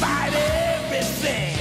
Fight everything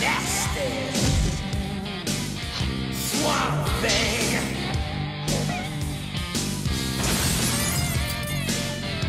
nasty. Swamp Thing.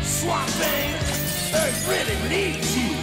Swamp Thing, Earth really needs you.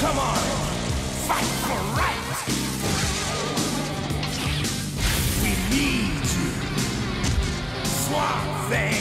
Come on, Swamp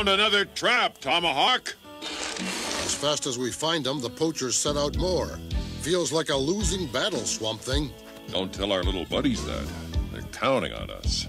Found another trap, Tomahawk. As fast as we find them, the poachers set out more. Feels like a losing battle, Swamp Thing. Don't tell our little buddies that. They're counting on us.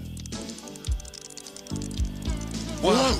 Whoa!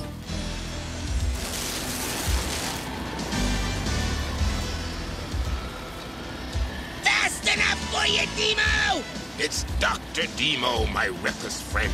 Fast enough for you, Deemo! It's Dr. Deemo, my reckless friend.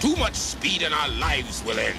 Too much speed and our lives will end.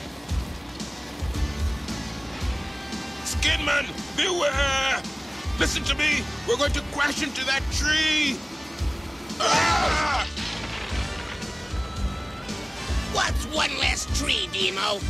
Skinman, beware! Listen to me! We're going to crash into that tree! Ah! What's one less tree, Deemo?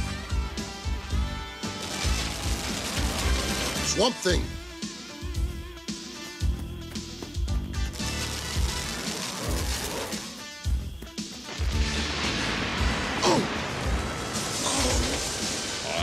Swamp Thing!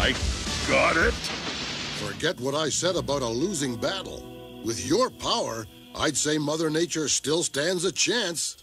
I got it. Forget what I said about a losing battle. With your power, I'd say Mother Nature still stands a chance.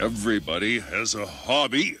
Everybody has a hobby.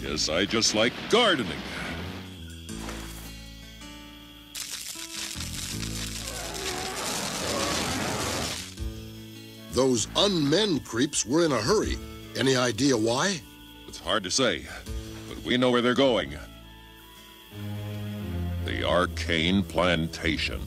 Guess I just like gardening. Those unmen creeps were in a hurry. Any idea why? It's hard to say, but we know where they're going. The Arcane Plantation.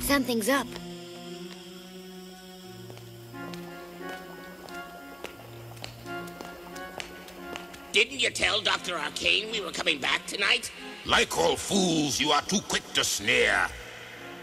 Something's up. Didn't you tell Dr. Arcane we were coming back tonight? Like all fools, you are too quick to sneer.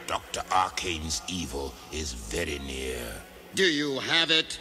Dr. Arcane's evil is very near. Do you have it?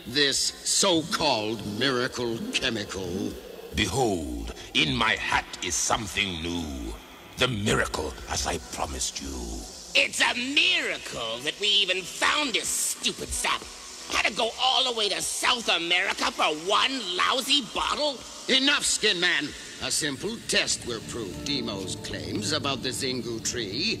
This so-called miracle chemical? Behold, in my hat is something new. The miracle as I promised you. It's a miracle that we even found this stupid sap. Had to go all the way to South America for one lousy bottle? Enough, Skinman. A simple test will prove Deemo's claims about the Zingu tree.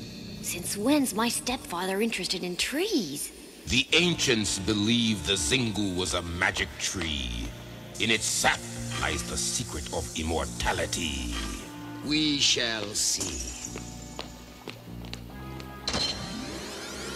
Since when's my stepfather interested in trees? The ancients believed the Zingu was a magic tree. In its sap lies the secret of immortality. We shall see.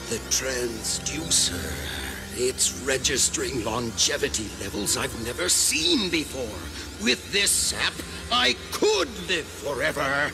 The transducer. It's registering longevity levels I've never seen before. With this sap, I could live forever.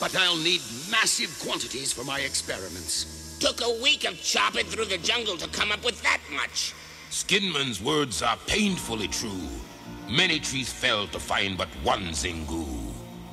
But I'll need massive quantities for my experiments. Took a week of chopping through the jungle to come up with that much. Skinman's words are painfully true. Many trees fell to find but one Zingu.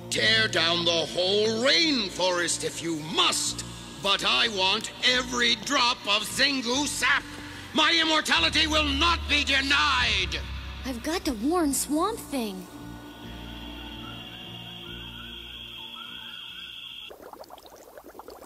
Tear down the whole rainforest if you must. But I want every drop of Zingu sap. My immortality will not be denied. I've got to warn Swamp Thing.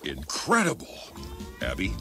Incredible. Abby,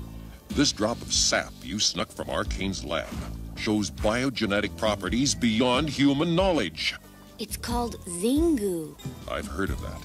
This drop of sap you snuck from Arcane's lab shows biogenetic properties beyond human knowledge. It's called Zingu. I've heard of that.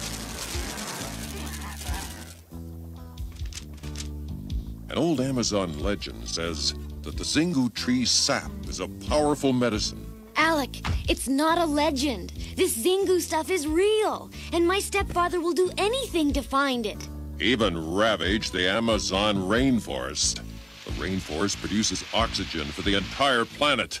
An old Amazon legend says that the Zingu tree's sap is a powerful medicine. Alec, it's not a legend. This Zingu stuff is real, and my stepfather will do anything to find it. Even ravage the Amazon rainforest. The rainforest produces oxygen for the entire planet.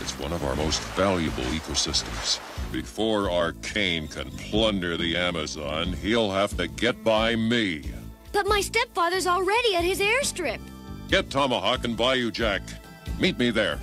It's one of our most valuable ecosystems. Before Arcane can plunder the Amazon, he'll have to get by me. But my stepfather's already at his airstrip. Get Tomahawk and Bayou Jack. Meet me there.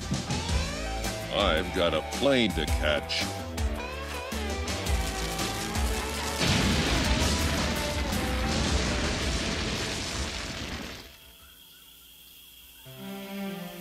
I've got a plane to catch.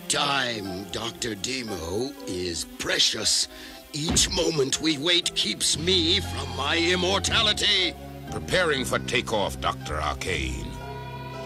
Time, Dr. Deemo, is precious. Each moment we wait keeps me from my immortality. Preparing for takeoff, Dr. Arcane.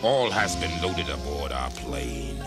All has been loaded aboard our plane.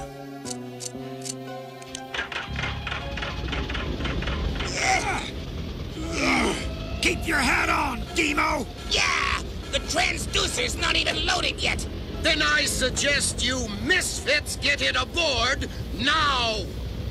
Keep your hat on, Deemo! Yeah! The transducer's not even loaded yet! Then I suggest you misfits get it aboard now!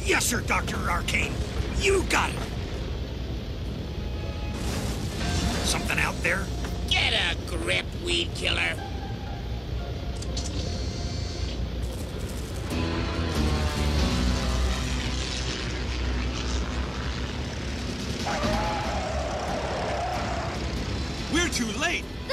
Yes, sir, Dr. Arcane. You got it. Something out there? Get a grip, Weedkiller.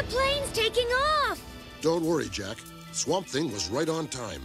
The plane's taking off. Don't worry, Jack. Swamp Thing was right on time.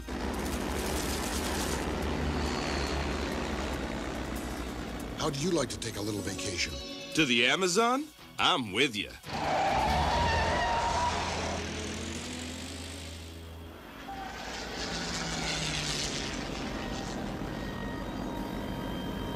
How'd you like to take a little vacation? To the Amazon? I'm with you.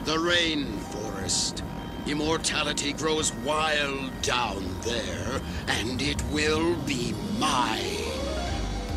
The rainforest. Immortality grows wild down there, and it will be mine.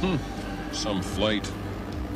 Hmm. Some flight.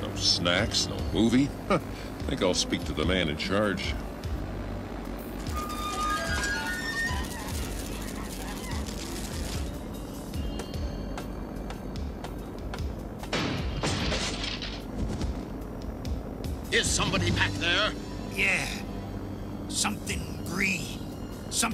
No snacks, no movie. Huh. Think I'll speak to the man in charge.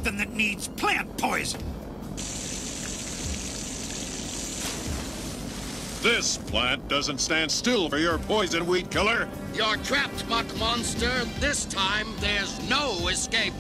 Something that needs plant poison. This plant doesn't stand still for your poison, Weedkiller. You're trapped, muck monster. This time, there's no escape.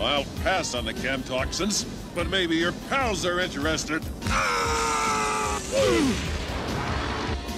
I'll pass on the chem toxins, but maybe your pals are interested. Ah!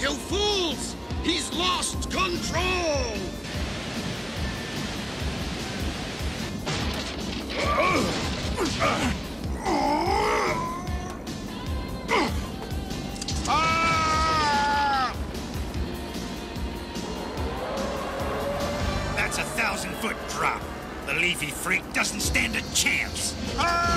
You fools! He's lost control! That's a thousand foot drop. The leafy freak doesn't stand a chance.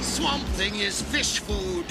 Swamp Thing is fish food.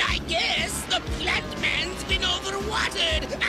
I guess the plant man's been overwatered.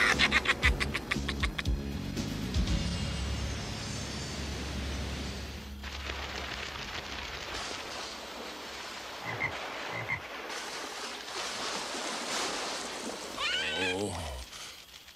Oh.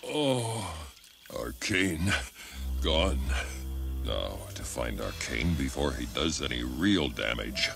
oh Arcane. Gone. Now, to find Arcane before he does any real damage.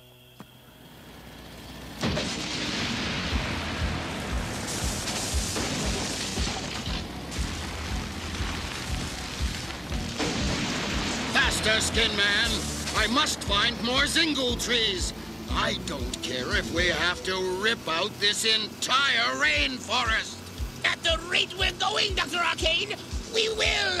Bearskin Man. I must find more Zingle trees. I don't care if we have to rip out this entire rainforest. At the rate we're going, Dr. Arcane, we will!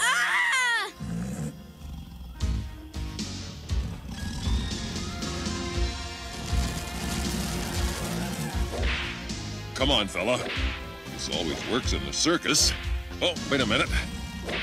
Ah! Come on, fella. Always works in the circus. Oh, wait a minute.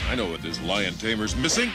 I know what this lion tamer's missing.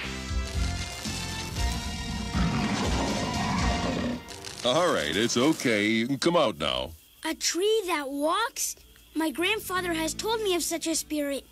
All right, it's okay. You can come out now. A tree that walks? My grandfather has told me of such a spirit.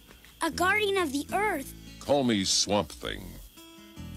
A guardian of the earth. Call me Swamp Thing.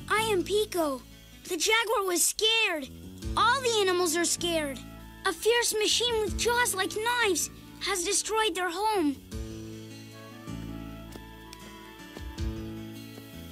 I am Pico. The jaguar was scared. All the animals are scared. A fierce machine with jaws like knives has destroyed their home.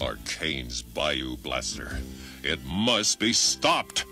Arcane's Bayou Blaster. It must be stopped.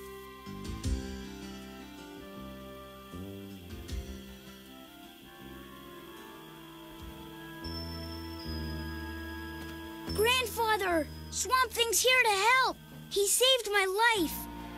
Grandfather, Swamp Thing's here to help. He saved my life.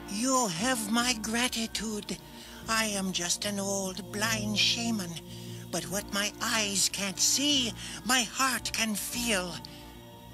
You'll have my gratitude. I am just an old blind shaman. But what my eyes can't see, my heart can feel.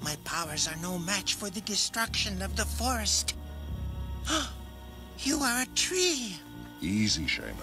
My powers are no match for the destruction of the forest. you are a tree. Easy, Shaman.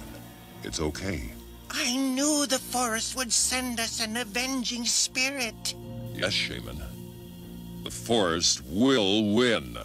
It's okay. I knew the forest would send us an avenging spirit. Yes, Shaman. The forest will win.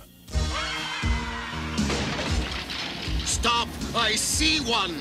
Stop! I see one!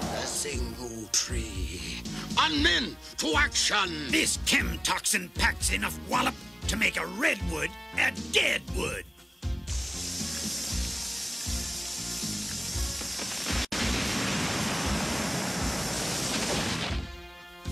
The Zingu tree. Unmen, to action! This chem toxin packs enough wallop to make a redwood a deadwood.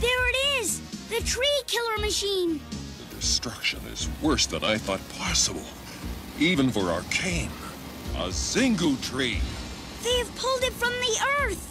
There it is! The tree killer machine! The destruction is worse than I thought possible. Even for Arcane. A Zingu tree. They have pulled it from the earth!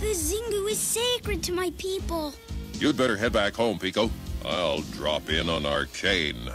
The Zingu is sacred to my people. You'd better head back home, Pico. I'll drop in on Arcane.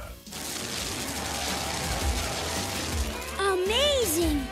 Amazing!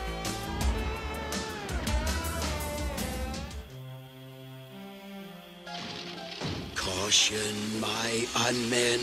Caution, my unmen.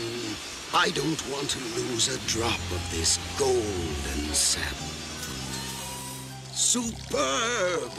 I don't want to lose a drop of this golden sap. Superb!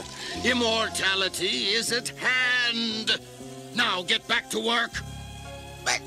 Immortality is at hand! Now get back to work! But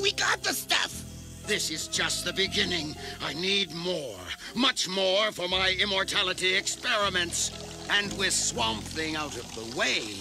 we got the stuff. This is just the beginning. I need more, much more for my immortality experiments. And with Swamp Thing out of the way,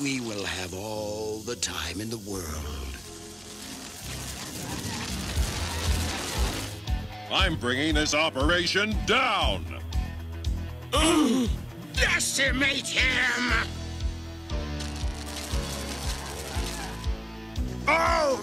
we will have all the time in the world. I'm bringing this operation down. Decimate him! Oh!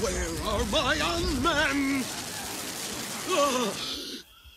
Where are my unmen?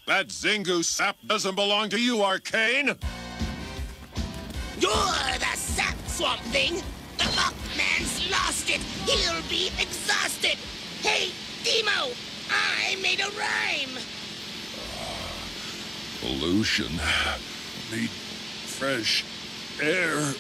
That Zingu sap doesn't belong to you, Arcane. You're the sap swamp thing. The luck man's lost it. He'll be. Hey, I made a rhyme. Pollution. Need fresh air.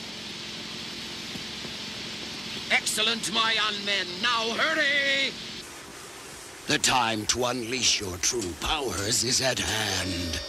Excellent, my unmen. Now hurry! The time to unleash your true powers is at hand.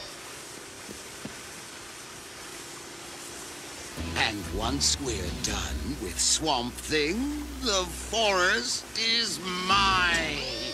And once we're done with Swamp Thing, the forest is mine.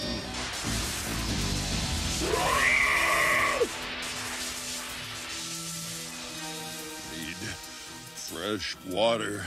Fresh water.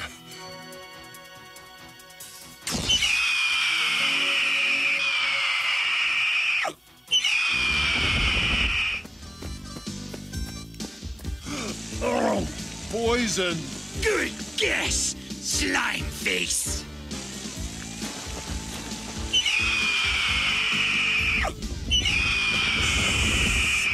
Oh, poison. Good guess, slime face.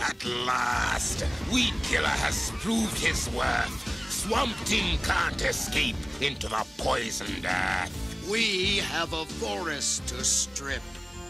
At last, Weedkiller has proved his worth. Swamp Thing can't escape into the poisoned earth. We have a forest to strip.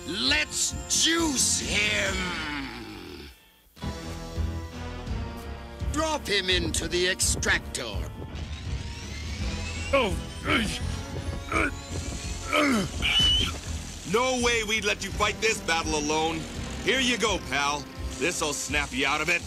Let's juice him! Drop him into the extractor. Oh, No way we'd let you fight this battle alone. Here you go, pal. This'll snap you out of it.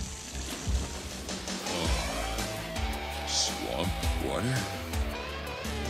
Swamp water?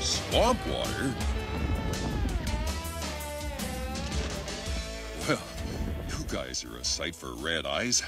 Swamp water? Well, you guys are a sight for red eyes.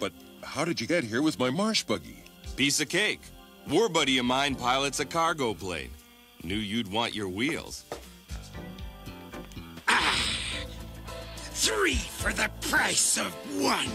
But how did you get here with my marsh buggy? Piece of cake. War buddy of mine pilots a cargo plane. Knew you'd want your wheels. Ah! Three for the price of one.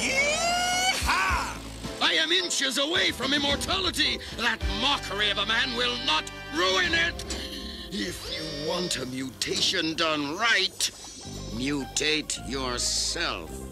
Yeehaw! I am inches away from immortality. That mockery of a man will not ruin it. If you want a mutation done right, mutate yourself.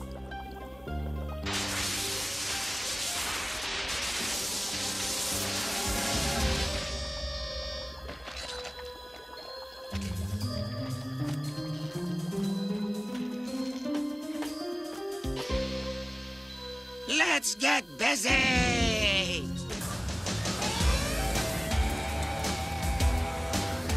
Busy!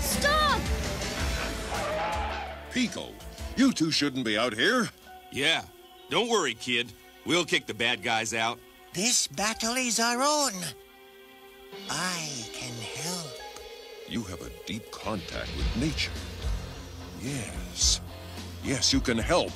Stop! Pico, you two shouldn't be out here. Yeah. Don't worry, kid. We'll kick the bad guys out. This battle is our own. I can help. You have a deep contact with nature. Yes. Yes, you can help.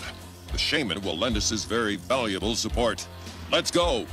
The shaman will lend us his very valuable support. Let's go.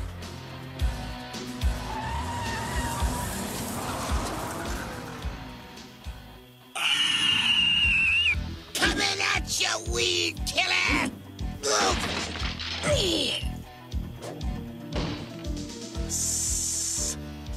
Coming at you, Weedkiller!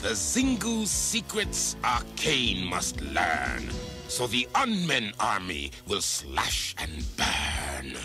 The Zingu secrets Arcane must learn, so the Unmen army will slash and burn.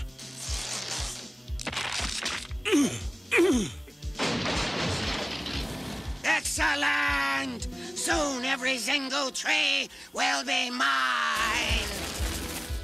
Excellent! Soon every Zingu tree will be mine!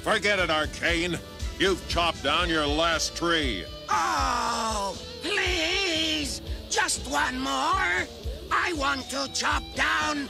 Forget it, Arcane. You've chopped down your last tree. Oh, please! Just one more! I want to chop down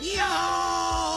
you!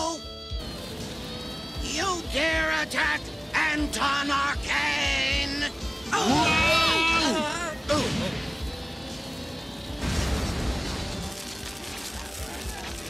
Dare attack Anton Arcane!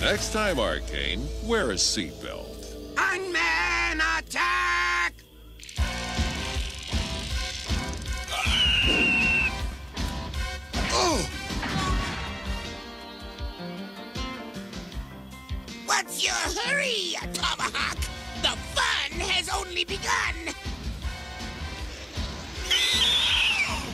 Next time, Arcane, wear a seatbelt. Unman attack! Has only begun!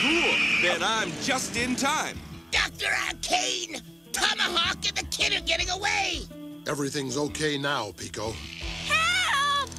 Cool. Then I'm just in time. Dr. Arcane! Tomahawk and the kid are getting away! Everything's okay now, Pico. Help!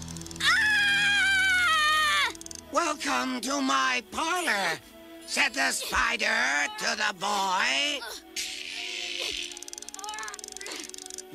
Ah! Welcome to my parlor. Said the spider to the boy.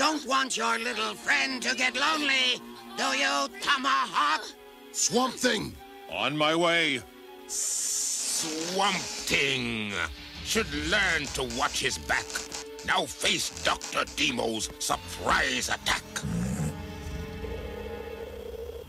Don't want your little friend to get lonely, do you, Tomahawk? Swamp Thing! On my way. Swamp Thing should learn to watch his back. Now face Dr. Deemo's surprise attack.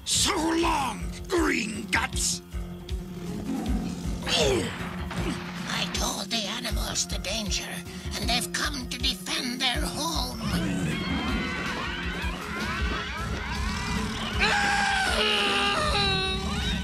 So long, green guts. I told the animals the danger, and they've come to defend their home.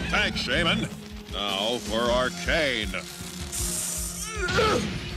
Thanks, Shaman. Now for Arcane.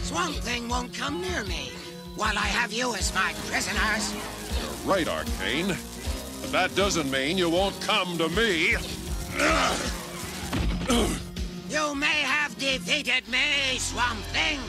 Swamp Thing won't come near me while I have you as my prisoners. You're right, Arcane. But that doesn't mean you won't come to me. You may have defeated me, Swamp Thing,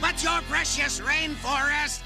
but your precious rainforest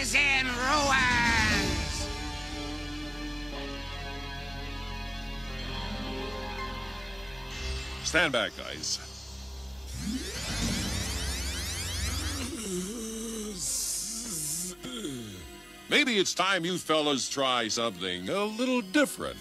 is in ruins. Stand back, guys. Maybe it's time you fellas try something a little different.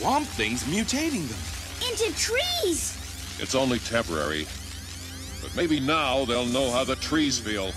Swamp Thing's mutating them. Into trees! It's only temporary. But maybe now they'll know how the trees feel.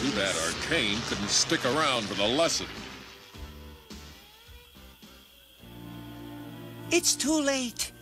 Too bad Arcane couldn't stick around for the lesson. It's too late.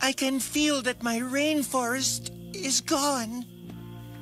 I can feel that my rainforest is gone.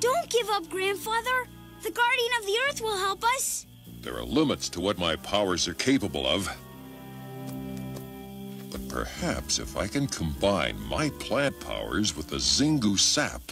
Don't give up, Grandfather. The Guardian of the Earth will help us. There are limits to what my powers are capable of. But perhaps if I can combine my plant powers with the Zingu sap.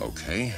Okay.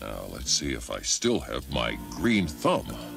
Now let's see if I still have my green thumb.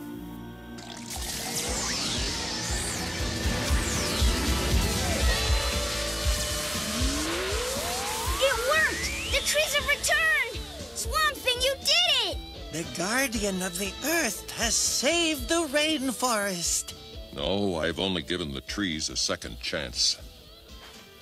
Guardian of the Earth has saved the rainforest. No, I've only given the trees a second chance.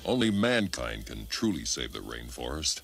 Only mankind can truly save the rainforest.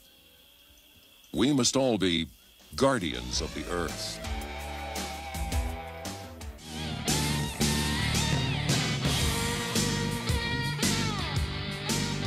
We must all be guardians of the earth.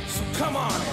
So come on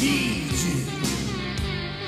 need you,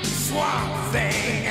Swamp Thing.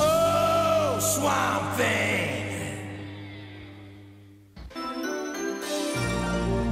Oh, Swamp Thing.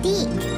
Beak.